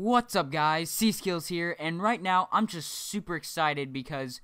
What's up guys, C-Skills here, and right now I'm just super excited because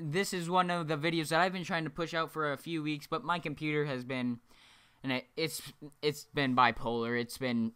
this is one of the videos that I've been trying to push out for a few weeks, but my computer has been, and it, it's it's been bipolar, it's been,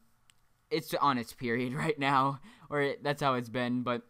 it's on its period right now, or it, that's how it's been, but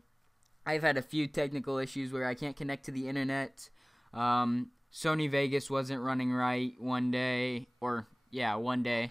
I've had a few technical issues where I can't connect to the internet, um, Sony Vegas wasn't running right one day, or, yeah, one day,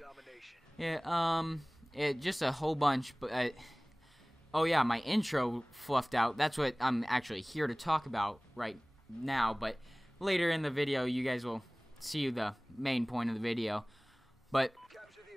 yeah, um it just a whole bunch. But uh, oh yeah, my intro fluffed out. That's what I'm actually here to talk about right now. But later in the video, you guys will see the main point of the video. But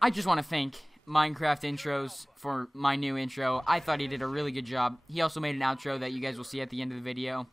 I just want to thank Minecraft intros for my new intro. I thought he did a really good job. He also made an outro that you guys will see at the end of the video.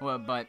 Well, but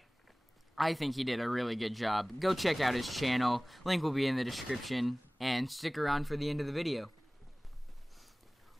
I think he did a really good job. Go check out his channel. Link will be in the description. And stick around for the end of the video.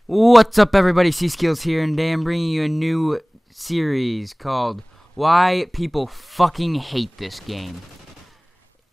What's up everybody, C-Skills here, and today I'm bringing you a new series called Why People Fucking Hate This Game.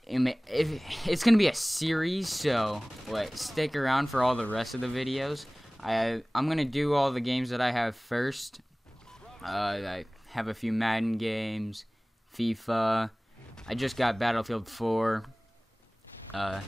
It's gonna be a series, so what, stick around for all the rest of the videos. I, I'm gonna do all the games that I have first. Uh, I have a few Madden games, FIFA, I just got Battlefield 4, uh,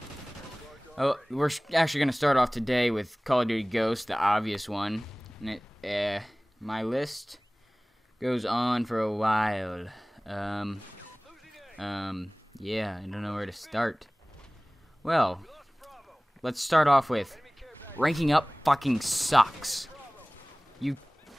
Oh, we're actually going to start off today with Call of Duty Ghost, the obvious one. And It, uh, my list goes on for a while. Um, um, yeah, I don't know where to start. Well, let's start off with ranking up fucking sucks. You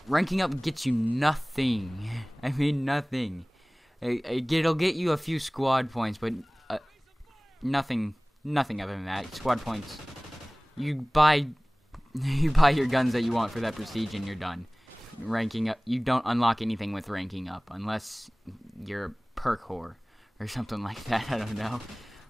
ranking up gets you nothing. I mean nothing. It'll get you a few squad points, but uh, nothing Nothing other than that. Squad points. You buy you buy your guns that you want for that prestige and you're done. Ranking up you don't unlock anything with ranking up unless you're a perk whore or something like that. I don't know.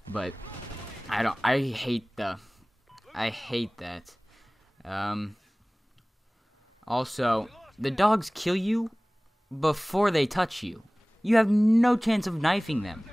But I don't I hate the I hate that. Um also the dogs kill you before they touch you. You have no chance of knifing them.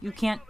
You can't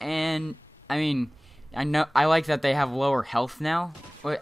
and I mean, I know I like that they have lower health now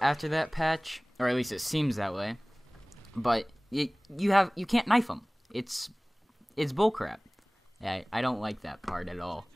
after that patch, or at least it seems that way. But it, you have you can't knife them. It's it's bullcrap. I I don't like that part at all.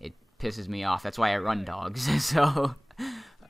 It pisses me off. That's why I run dogs. so,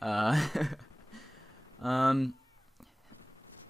uh, um,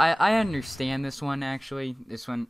I I understand this one actually. This one,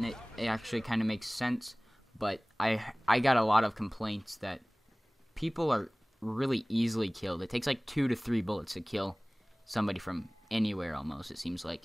it, it actually kind of makes sense. But I I got a lot of complaints that people are really easily killed. It takes like two to three bullets to kill somebody from anywhere almost, it seems like.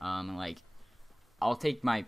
Um, like, I'll take my,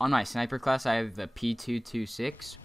on my sniper class, I have the P226.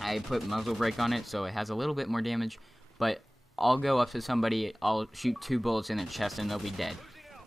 I put muzzle brake on it, so it has a little bit more damage, but I'll go up to somebody, I'll shoot two bullets in their chest, and they'll be dead.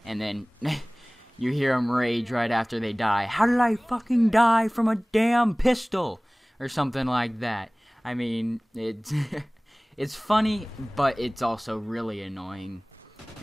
And then, you hear them rage right after they die. How did I fucking die from a damn pistol? Or something like that. I mean, it's it's funny, but it's also really annoying.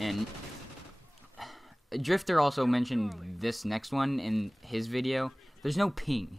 And Drifter also mentioned this next one in his video. There's no ping.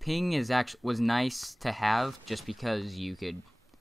Ping is actually was nice to have just because you could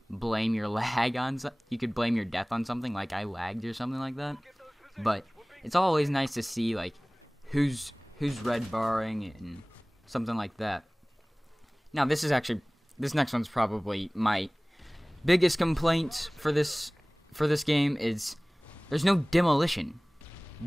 blame your lag on you could blame your death on something like I lagged or something like that. But it's always nice to see like who's who's red barring and something like that. Now this is actually this next one's probably my biggest complaint for this for this game is there's no demolition.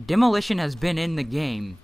Demolition has been in the game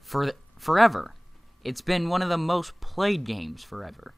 for forever. It's been one of the most played games forever.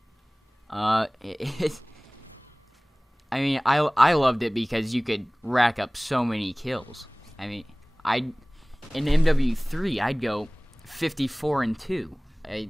Uh, it, I mean, I I loved it because you could rack up so many kills. I mean, I in MW3 I'd go 54 and two. I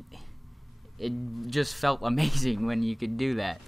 it just felt amazing when you could do that.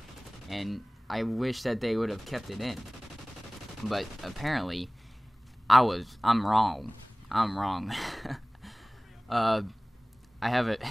And I wish that they would have kept it in. But apparently, I was, I'm wrong. I'm wrong. uh, I have it.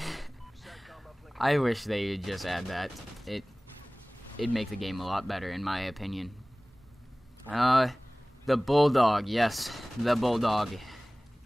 I wish they would just add that. It, it'd make the game a lot better, in my opinion. Uh, the Bulldog, yes, the Bulldog.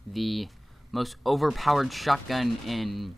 The most overpowered shotgun in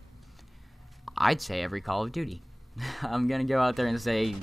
I'd say every Call of Duty. I'm gonna go out there and say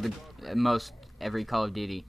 the most every Call of Duty.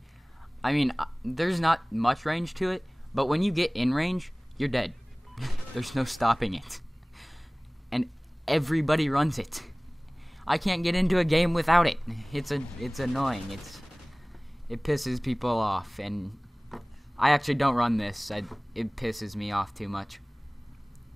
I mean, uh, there's not much range to it, but when you get in range, you're dead. There's no stopping it. And everybody runs it. I can't get into a game without it. It's a it's annoying. It's it pisses people off and I actually don't run this. I, it pisses me off too much.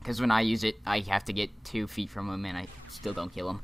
Cuz when I use it, I have to get 2 feet from him and I still don't kill him.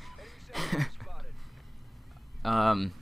um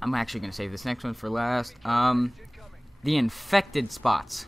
I'm actually going to save this next one for last. Um the infected spots.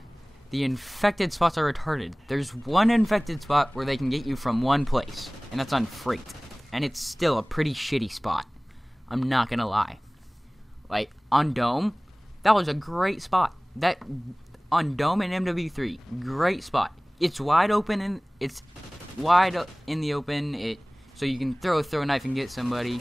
The infected spots are retarded. There's one infected spot where they can get you from one place, and that's on freight. And it's still a pretty shitty spot. I'm not gonna lie. Like, on Dome, that was a great spot. That, on Dome and MW3, great spot. It's wide open and it's wide in the open, it so you can throw a throw knife and get somebody,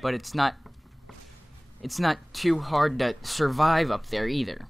but it's not it's not too hard to survive up there either.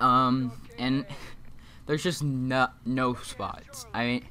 Um, and there's just no no spots. I mean,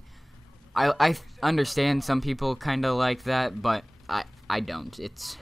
I I understand some people kind of like that, but I I don't. It's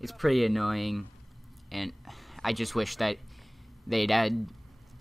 it's pretty annoying, and I just wish that they'd add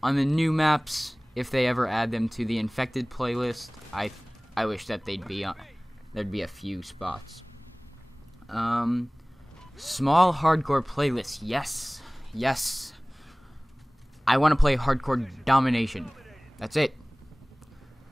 on the new maps if they ever add them to the infected playlist. I I wish that they'd be on. There'd be a few spots. Um, small hardcore playlist. Yes, yes. I want to play hardcore domination. That's it.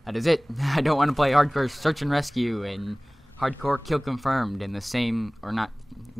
That is it. I don't want to play hardcore search and rescue and hardcore kill confirmed in the same or not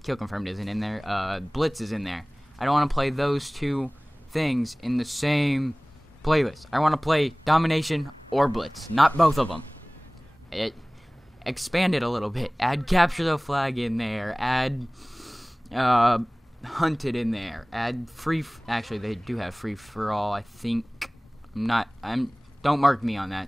kill confirmed isn't in there. Uh, blitz is in there. I don't want to play those two things in the same playlist. I want to play domination or blitz, not both of them. It expand it a little bit. Add capture the flag in there. Add uh, hunted in there. Add free. actually, they do have free for all. I think. I'm not. I'm. Don't mark me on that.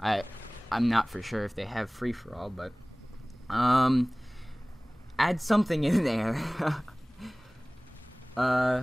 I. I'm not for sure if they have free for all, but um, add something in there. uh,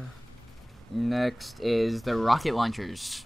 next is the rocket launchers.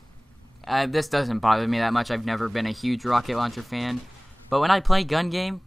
Uh, this doesn't bother me that much. I've never been a huge rocket launcher fan, but when I play gun game,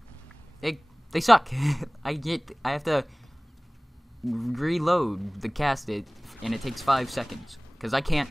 they they suck. I get. I have to reload the casted, and it takes five seconds. Because I can't.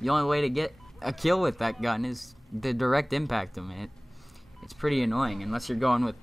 The only way to get a kill with that gun is the direct impact of it. It's pretty annoying unless you're going with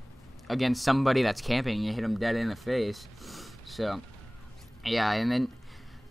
against somebody that's camping you hit them dead in the face. So, yeah, and then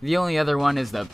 the only other one is the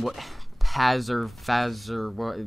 what Pazzer Fazzer what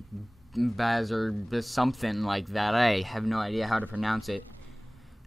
Bazzer something like that. I have no idea how to pronounce it.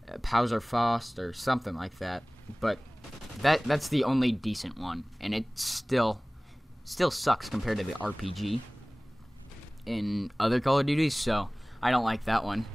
Uh, Pauser Faust or something like that. But that that's the only decent one, and it still still sucks compared to the RPG in other Call of Duties. So I don't like that one.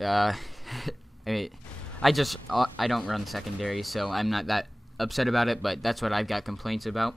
Uh, I, I just uh, I don't run secondary, so I'm not that upset about it. But that's what I've got complaints about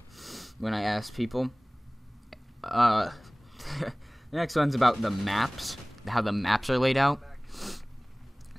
when I ask people. Uh, the next one's about the maps, how the maps are laid out.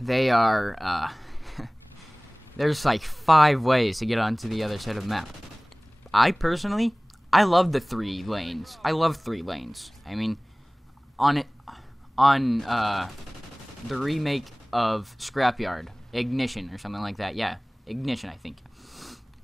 They are uh, there's like five ways to get onto the other side of the map. I personally, I love the three lanes. I love three lanes. I mean, on it, on uh, the remake of Scrapyard, Ignition or something like that. Yeah, Ignition, I think.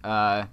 Uh,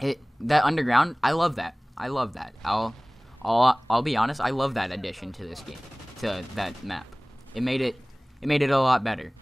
it that underground, I love that. I love that. I'll, I'll, I'll be honest. I love that addition to this game, to that map. It made it, it made it a lot better.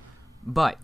But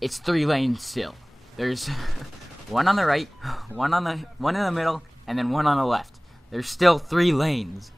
it's three lanes still. There's one on the right, one on the one in the middle, and then one on the left. There's still three lanes.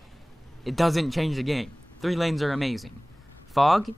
It doesn't change the game. Three lanes are amazing. Fog,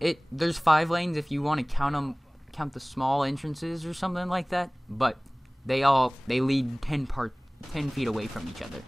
it there's five lanes if you want to count them, count the small entrances or something like that. But they all they lead ten part ten feet away from each other.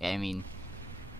I mean,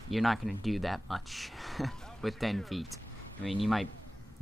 you're not gonna do that much with ten feet. I mean, you might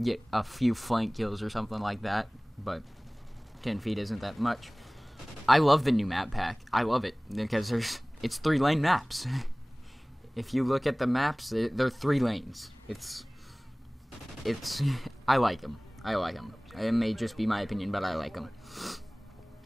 get a few flank kills or something like that, but 10 feet isn't that much. I love the new map pack. I love it because there's it's three lane maps. if you look at the maps, they're three lanes. It's it's I like them. I like them. It may just be my opinion, but I like them.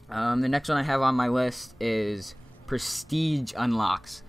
Um, the next one I have on my list is prestige unlocks.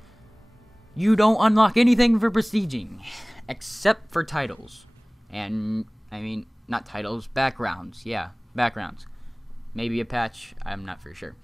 You don't unlock anything for prestiging, except for titles. And I mean, not titles, backgrounds. Yeah, backgrounds. Maybe a patch. I'm not for sure.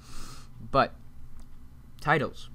But titles.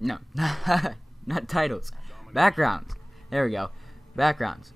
No, not titles. backgrounds. There we go. Backgrounds.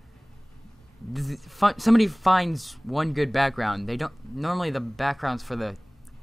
Somebody finds one good background. They don't. Normally, the backgrounds for the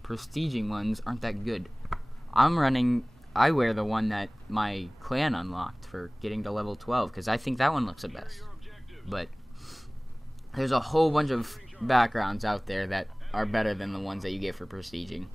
prestiging ones aren't that good. I'm running. I wear the one that my clan unlocked for getting to level 12 because I think that one looks the best. But there's a whole bunch of backgrounds out there that are better than the ones that you get for prestiging.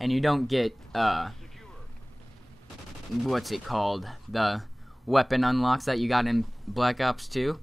And you don't get uh what's it called? The weapon unlocks that you got in Black Ops 2.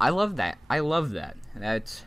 I love that. I love that. That's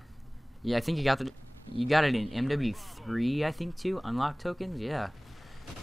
yeah, I think you got the you got it in MW3, I think too. Unlock tokens, yeah.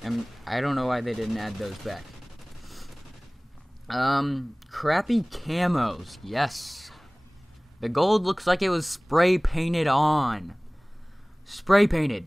And I don't know why they didn't add those back. Um, crappy camos. Yes. The gold looks like it was spray painted on. Spray painted.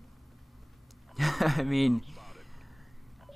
I mean,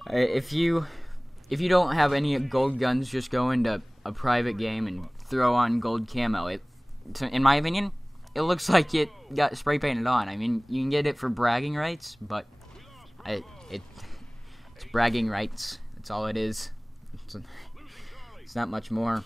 if you if you don't have any gold guns, just go into a private game and throw on gold camo. It, in my opinion, it looks like it got spray painted on. I mean, you can get it for bragging rights, but I, it it's bragging rights. That's all it is. It's, it's not much more.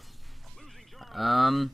Um,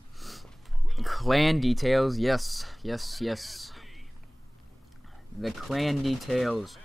clan details. Yes, yes, yes. The clan details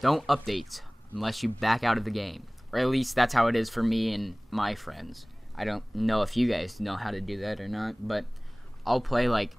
don't update unless you back out of the game. Or at least that's how it is for me and my friends. I don't know if you guys know how to do that or not, but I'll play like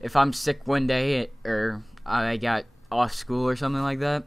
if I'm sick one day or I got off school or something like that,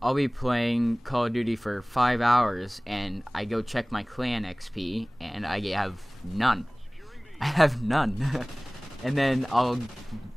I'll be playing Call of Duty for five hours and I go check my clan XP and I have none. I have none. and then I'll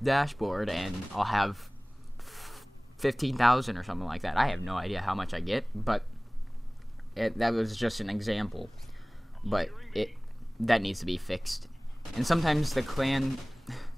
dashboard and I'll have 15,000 or something like that. I have no idea how much I get, but it, that was just an example. But it that needs to be fixed. And sometimes the clan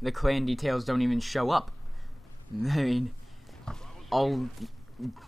the clan details don't even show up. I mean, I'll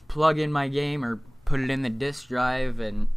plug in my game or put it in the disk drive and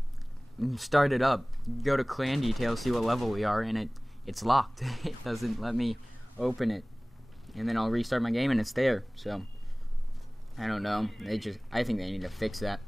start it up. Go to clan details, see what level we are, and it it's locked. it doesn't let me open it. And then I'll restart my game and it's there. So I don't know. They just I think they need to fix that.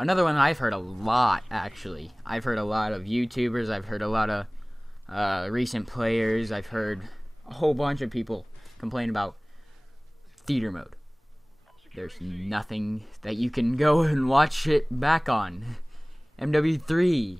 Another one I've heard a lot actually. I've heard a lot of YouTubers, I've heard a lot of uh, recent players, I've heard a whole bunch of people complain about theater mode. There's nothing that you can go and watch it back on. MW3,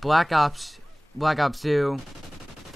Black Ops, Black Ops 2.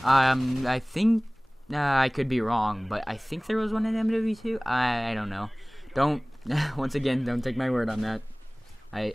Um, I think uh, I could be wrong, but I think there was one in MW2. I, I don't know. Don't once again, don't take my word on that. I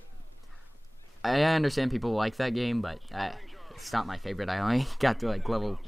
I understand people like that game, but I, it's not my favorite. I only got to like level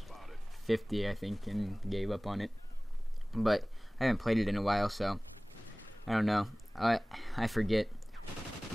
50, I think, and gave up on it. But I haven't played it in a while, so I don't know. I I forget.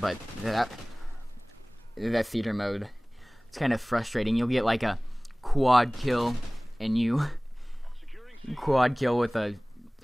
But that that theater mode, it's kind of frustrating. You'll get like a quad kill, and you quad kill with a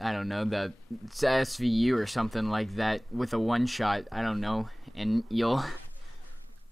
I don't know the SVU or something like that with a one shot. I don't know, and you'll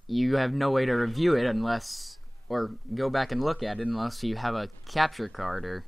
you have no way to review it unless or go back and look at it unless you have a capture card or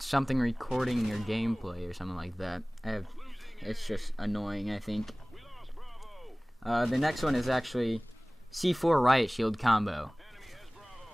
something recording your gameplay or something like that. Have, it's just annoying, I think. Uh, the next one is actually C4 Riot Shield combo.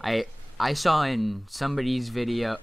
I I saw in somebody's video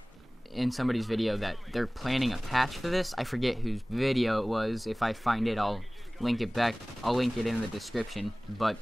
in somebody's video that they're planning a patch for this. I forget whose video it was. If I find it, I'll link it back. I'll link it in the description. But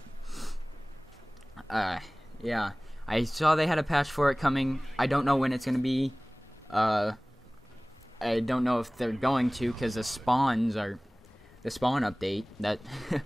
uh, yeah, I saw they had a patch for it coming. I don't know when it's gonna be. Uh, I don't know if they're going to because the spawns are the spawn update that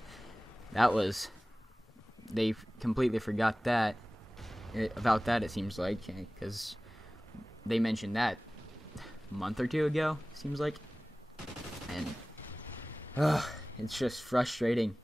that was they completely forgot that eh, about that it seems like because they mentioned that a month or two ago seems like and uh, it's just frustrating.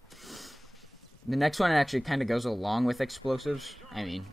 The next one actually kind of goes along with explosives. I mean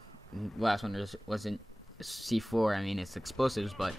last one was, wasn't c4 i mean it's explosives but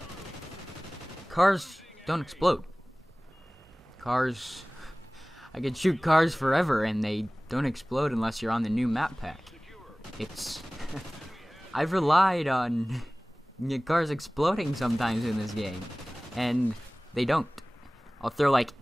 cars don't explode. Cars i can shoot cars forever and they don't explode unless you're on the new map pack. It's i've relied on cars exploding sometimes in this game and they don't. I'll throw like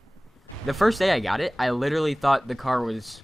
the first day i got it i literally thought the car was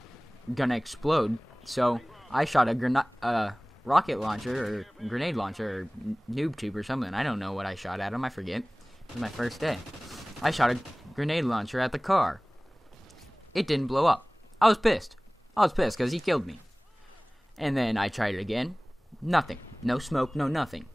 gonna explode so I shot a grenade, uh, rocket launcher or grenade launcher or noob tube or something. I don't know what I shot at him. I forget. It was my first day. I shot a grenade launcher at the car. It didn't blow up. I was pissed. I was pissed because he killed me. And then I tried it again. Nothing. No smoke, no nothing.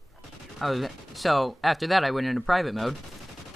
I was so after that I went into private mode.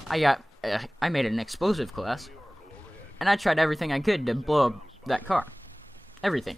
I got uh, I made an explosive class, and I tried everything I could to blow up that car. Everything.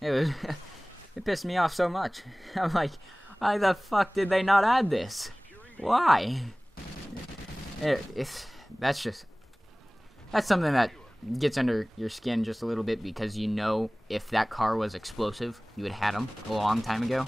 It was it pissed me off so much. I'm like, why the fuck did they not add this? Why? It, it's that's just that's something that gets under your skin just a little bit because you know if that car was explosive, you would have had them a long time ago.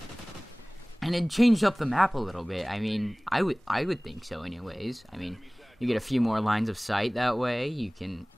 and it changed up the map a little bit. I mean, I would I would think so anyways. I mean, you get a few more lines of sight that way. You can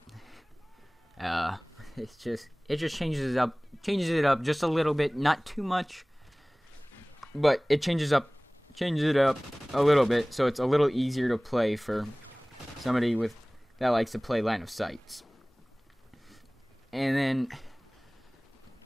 uh it's just it just changes it up changes it up just a little bit, not too much. But it changes up changes it up a little bit so it's a little easier to play for somebody with that likes to play line of sights. And then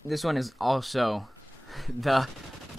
this one is also the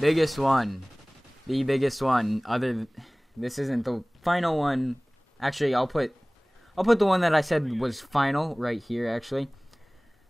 biggest one. The biggest one. Other this isn't the final one. Actually, I'll put I'll put the one that I said was final right here actually.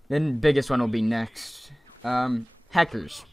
Then biggest one will be next. Um hackers.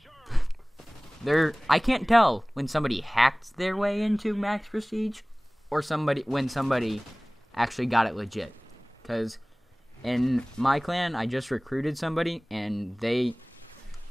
They're I can't tell when somebody hacked their way into max prestige or somebody when somebody actually got it legit. Cuz in my clan I just recruited somebody and they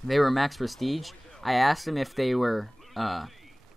they were max prestige. I asked them if they were uh,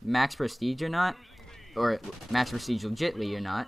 max prestige or not, or max prestige legitly or not,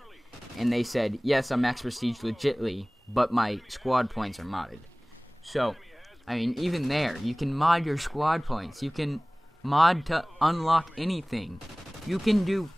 and they said yes, I'm max prestige legitly, but my squad points are modded. So, I mean, even there, you can mod your squad points. You can mod to unlock anything. You can do.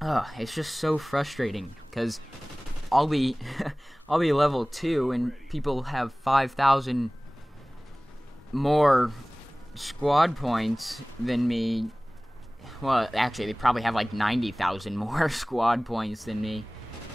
Uh, it's just so frustrating because I'll be I'll be level two and people have five thousand more squad points than me. Well, actually, they probably have like 90,000 more squad points than me.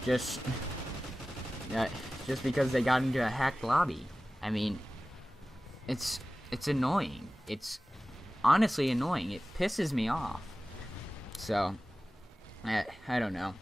Just, uh, just because they got into a hacked lobby. I mean, it's, it's annoying. It's honestly annoying. It pisses me off. So, I, I don't know.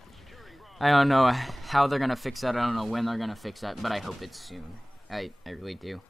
I don't know how they're gonna fix that. I don't know when they're gonna fix that, but I hope it's soon. I, I really do.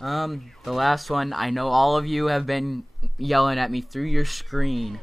Um, the last one, I know all of you have been yelling at me through your screen.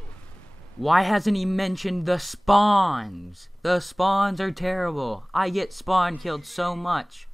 Why hasn't he mentioned the spawns? The spawns are terrible. I get spawn killed so much.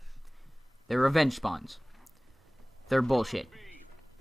They're revenge spawns. They're bullshit.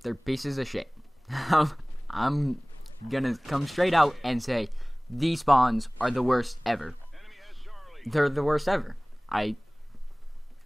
They're pieces of shit. I'm gonna come straight out and say these spawns are the worst ever. They're the worst ever. I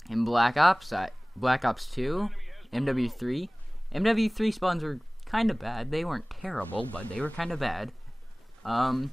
in Black Ops, I, Black Ops 2, MW3. MW3 spawns were kind of bad. They weren't terrible, but they were kind of bad. Um,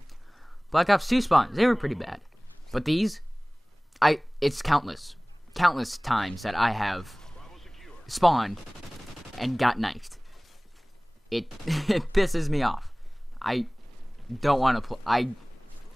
Black Ops 2 spawns, they were pretty bad. But these, I it's countless, countless times that I have spawned and got knifed. It it pisses me off. I don't want to play. I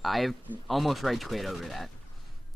I almost rage quit over that.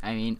I mean,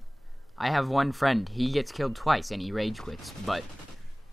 I have one friend. He gets killed twice and he rage quits, but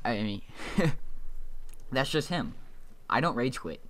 I mean, that's just him. I don't rage quit.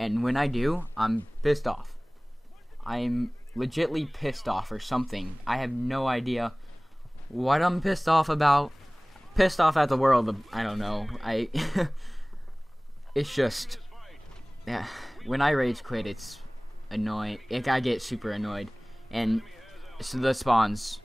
And when I do, I'm pissed off. I'm legitly pissed off or something. I have no idea what I'm pissed off about. Pissed off at the world. I don't know. I. it's just. Yeah. When I rage quit, it's annoying. Like, I get super annoyed. And so the spawns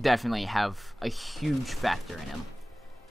definitely have a huge factor in them.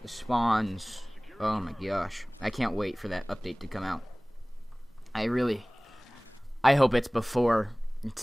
The spawns. Oh my gosh. I can't wait for that update to come out. I really. I hope it's before.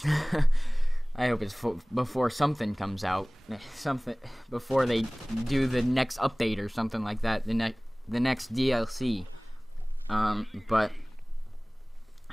I hope it's before something comes out. Something before they do the next update or something like that. The next the next DLC. Um, but.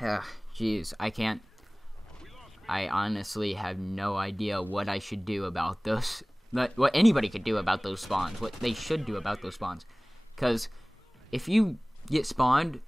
Uh, jeez, I can't. I honestly have no idea what I should do about those what anybody could do about those spawns, what they should do about those spawns. Because if you get spawned,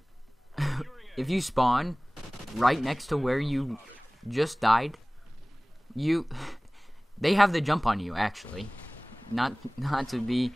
if you spawn right next to where you just died, you, they have the jump on you actually. Not not to be,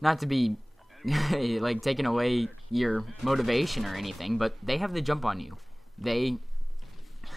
not to be like taking away your motivation or anything, but they have the jump on you. They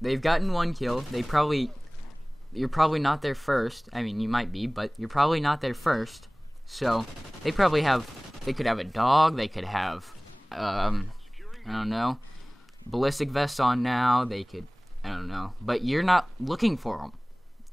they've gotten one kill. They probably you're probably not there first. I mean, you might be, but you're probably not there first. So, they probably have they could have a dog, they could have um I don't know, ballistic vests on now, they could I don't know, but you're not looking for them.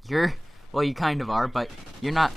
You're well, you kind of are, but you're not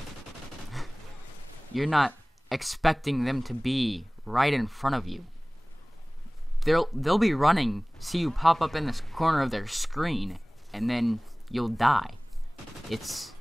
you're not expecting them to be right in front of you. They'll they'll be running, see you pop up in this corner of their screen, and then you'll die. It's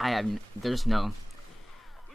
I have there's no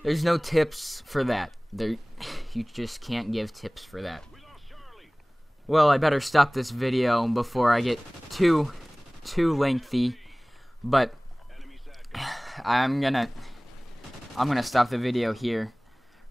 there's no tips for that. There you just can't give tips for that. Well, I better stop this video before I get too too lengthy, but I'm gonna I'm gonna stop the video here.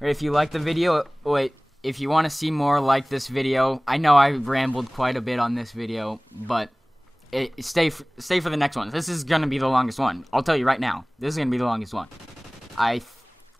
If you like the video, wait, if you want to see more like this video, I know I rambled quite a bit on this video, but it, stay stay for the next one. This is gonna be the longest one. I'll tell you right now. This is gonna be the longest one. I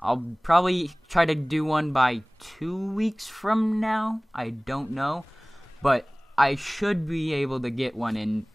I'll probably try to do one by two weeks from now. I don't know, but I should be able to get one in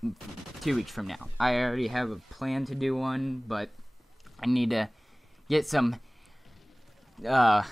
two weeks from now. I already have a plan to do one, but I need to get some uh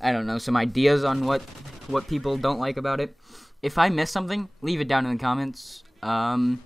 I don't know, some ideas on what what people don't like about it. If I miss something, leave it down in the comments. Um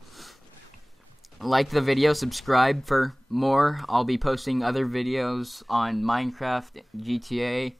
like the video, subscribe for more. I'll be posting other videos on Minecraft, GTA.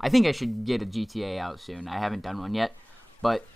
I think I should get a GTA out soon. I haven't done one yet, but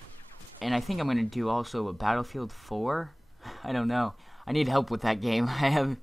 and I think I'm to do also a Battlefield 4. I don't know. I need help with that game. I have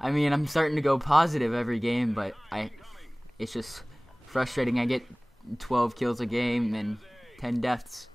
I mean, I'm starting to go positive every game, but I it's just frustrating. I get 12 kills a game and 10 deaths.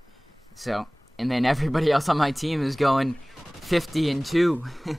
So, and then everybody else on my team is going 50 and 2.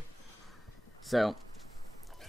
so,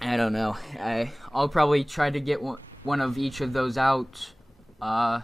I don't know. I I'll probably try to get one, one of each of those out uh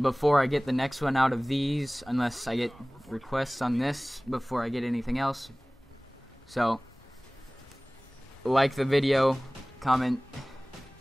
before I get the next one out of these unless I get requests on this before I get anything else. So, like the video, comment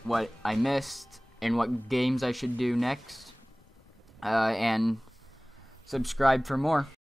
what I missed and what games I should do next, uh, and subscribe for more.